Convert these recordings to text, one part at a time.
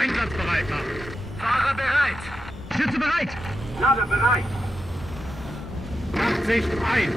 Einsatzbereit machen. Fahrer bereit. Schütze bereit. Lader bereit. Nachtsicht ein.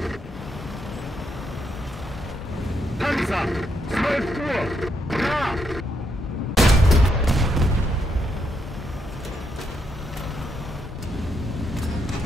Panzer, 12 Uhr. Klar.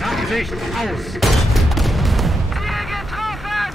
Nachsicht aus. Ziel getroffen.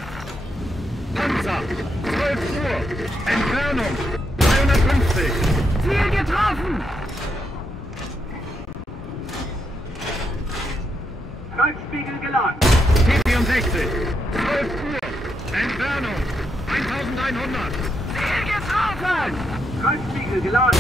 Panzer, 12 Uhr. Entfernung, 350. Ziel getroffen. Treibspiegel geladen. T64, 12 Uhr. Entfernung, 1100. Ziel getroffen. Treibspiegel geladen.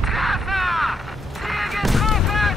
Treffer. Ziel getroffen.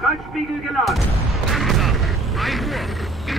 Treibspiegel geladen. Panzer, 1 Uhr. In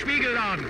Treibspiegel laden.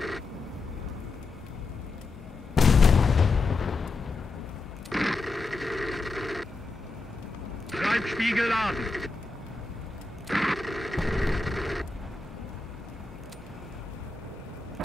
Treibspiegel laden.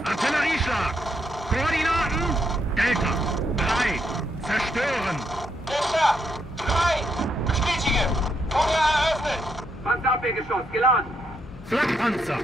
Artillerieschlag. Koordinaten. Delta. 3. Zerstören. Delta, 3, bestätige, Feuer eröffnet. Panzerabwehrgeschoss geladen. Flakpanzer.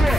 2 Uhr.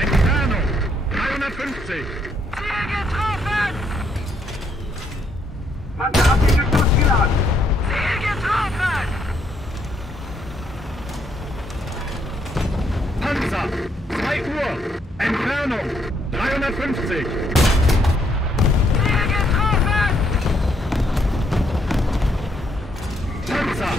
Entfernung. 350. Ziel getroffen. Panzerabwehrgeschoss geladen. Ziel getroffen. Panzer. 2 Uhr. Entfernung. 350.